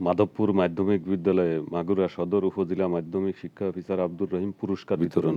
মাধবপুর মাধ্যমিক বিদ্যালয়ে মাগুরা সদর উপজেলা মাধ্যমিক শিক্ষা অফিসার আব্দুর রহিম পুরস্কার বিতরণ।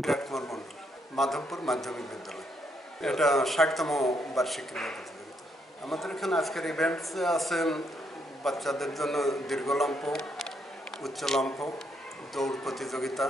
মাধবপুর মাধ্যমিক বিদ্যালয় এটা ষাটতম বার্ষিক প্রতিযোগিতা আমাদের এখানে আজকের ইভেন্টস আছে বাচ্চাদের জন্য দীর্ঘ লম্প উচ্চ লম্প দৌড় প্রতিযোগিতা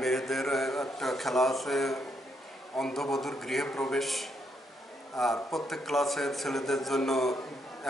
মেয়েদের একটা খেলা আছে, অন্ধবধূর গৃহে প্রবেশ, আর প্রত্যেক ক্লাসের ছেলেদের জন্য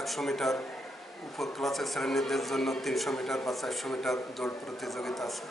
একশো মিটার উপর ক্লাসের শ্রেণীদের জন্য তিনশো মিটার বা চারশো মিটার দৌড় প্রতিযোগিতা আছে।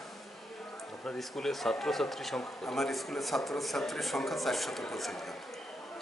আপনার স্কুলের ছাত্রছাত্রী সংখ্যা কত? আমার স্কুলের ছাত্রছাত্রীর সংখ্যা চারশত পঁচিশ জন।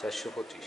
চারশো পঁচিশ।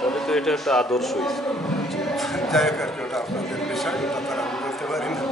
তবে তো এটা একটা আদর্শ স্কুল। যাই হোক আর কি ওটা আপনাদের বিষয় ওটা তার আমি বলতে পারি না।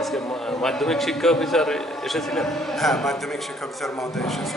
আজকে মাধ্যমিক শিক্ষা অফিসার এসেছিলেন? হ্যাঁ মাধ্যমিক শিক্ষা স্যার মহোদয় এসেছে।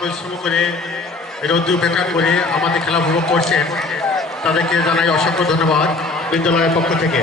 পরিশ্রম করে রোদ্র উপেক্ষা করে আমাদের খেলা উপভোগ করছেন। তাদেরকে জানাই অসংখ্য ধন্যবাদ বিদ্যালয়ের পক্ষ থেকে।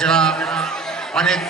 যারা অনেক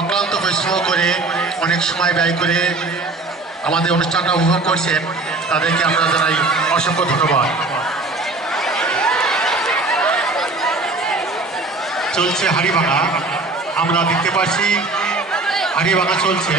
অক্লান্ত পরিশ্রম করে, অনেক সময় ব্যয় করে আমাদের অনুষ্ঠানটা উপভোগ করছেন, তাদেরকে আমরা জানাই অসংখ্য ধন্যবাদ। চলছে হাড়িভাঙা আমরা দেখতে পাচ্ছি হাড়িভাঙা চলছে।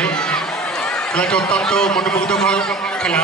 খেলাটি অত্যন্ত মনোমুগ্ধকর খেলা।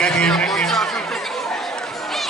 দেখেন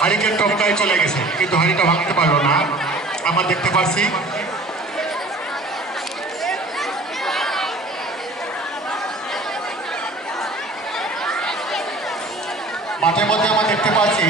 হাড়িকে টপকায় চলে গেছে, কিন্তু হাড়িটা ভাঙতে পারল না। আমরা দেখতে পাচ্ছি, মাঠের মধ্যে আমরা দেখতে পাচ্ছি,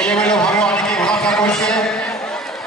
এলোমেলো ভাবে অনেকে ঘোরাফেরা করছে।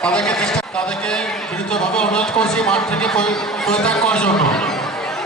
তাদেরকে চেষ্টা তাদেরকে বিরুদ্ধভাবে অনুরোধ করছি, মাঠ থেকে পরি- পরিত্যাগ করার জন্য।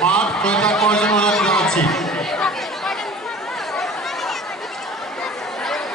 মাঠ পরিত্যাগ করার জন্য অনুরোধ জানাচ্ছি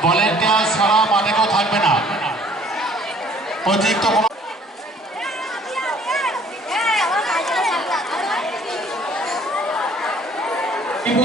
ভলেন্টিয়ার ছাড়া মাঠে কেউ থাকবে না। অতিরিক্ত কোনো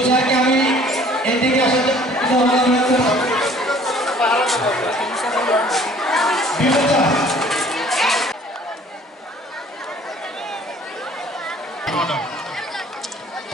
স্যারকে আমি এদিকে আসার জন্য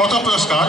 প্রথম পুরস্কার।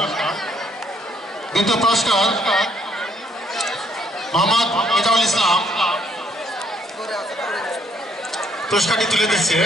দ্বিতীয় পুরস্কার মোহাম্মদ মিজাউল ইসলাম। পুরস্কারটি তুলে দিচ্ছে।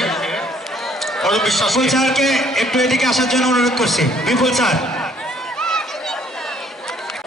অরূপ বিশ্বাস। স্যারকে একটু এদিকে আসার জন্য অনুরোধ করছি। বিপুল স্যার।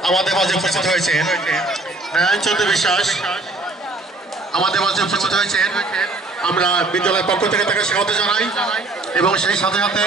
আমাদের মাঝে উপস্থিত হয়েছেন। নারায়ণ চন্দ্র বিশ্বাস। আমাদের মাঝে উপস্থিত হয়েছেন। আমরা বিদ্যালয়ের পক্ষ থেকে তাকে স্বাগত জানাই এবং সেই সাথে সাথে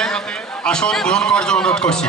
আসন গ্রহণ করার জন্য অনুরোধ করছি।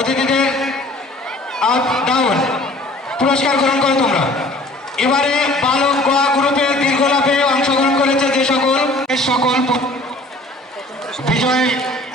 অতিথিদের আপ ডাউন। পুরস্কার গ্রহণ করো তোমরা। এবারে বালক গোয়া গ্রুপের অংশগ্রহণ করেছে যে সকল সকল বিজয়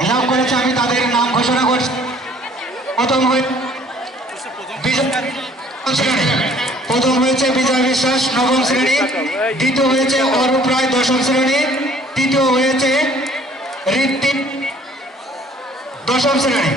লাভ করেছে আমি তাদের নাম ঘোষণা করছি। প্রথম প্রথম হয়েছে বিজয় বিশ্বাস, নবম শ্রেণি। দ্বিতীয় হয়েছে অরূপ রায়, দশম শ্রেণি। তৃতীয় হয়েছে ঋত্বিক, দশম শ্রেণি।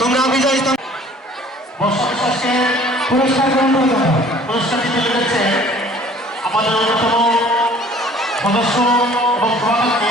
তোমরা বিজয় পুরস্কার গ্রহণ করে তোমরা পুরস্কারটি তুলে আমাদের সদস্য এবং প্রধানকে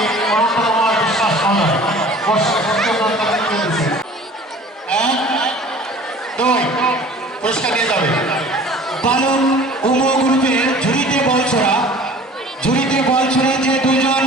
পুরস্কার নিয়ে যাবে। বালক উম ঝুড়িতে বল ছোড়া। ঝুড়িতে বল ছুড়ে দুজন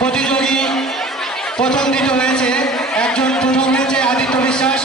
প্রতিযোগী প্রথম দিতে হয়েছে একজন প্রথম হয়েছে আদিত্য বিশ্বাস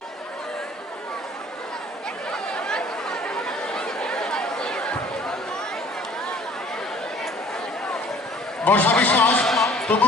বর্ষা বিশ্বাস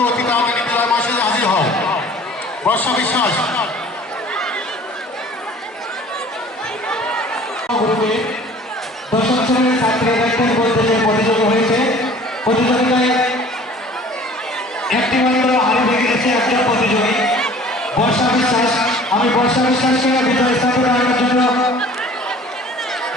অতি মাসে হাজির বর্ষা বিশ্বাস। দশম শ্রেণির বলতে প্রতিযোগী হয়েছে, প্রতিযোগিতায় একটি মাত্র হারিয়ে গেছে একজন প্রতিযোগী। বর্ষা বিশ্বাস, আমি বর্ষা বিশ্বাসকে বিজয় স্থাপন করার জন্য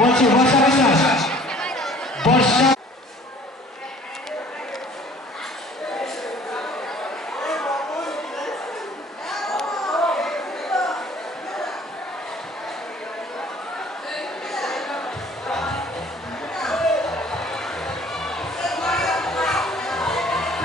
বলছি, বর্ষা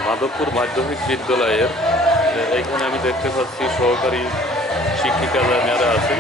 মাধবপুর মাধ্যমিক বিদ্যালয়ের এখানে আমি দেখতে পাচ্ছি সহকারী শিক্ষিকা যারা আছে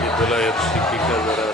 বিদ্যালয়ের শিক্ষিকা যারা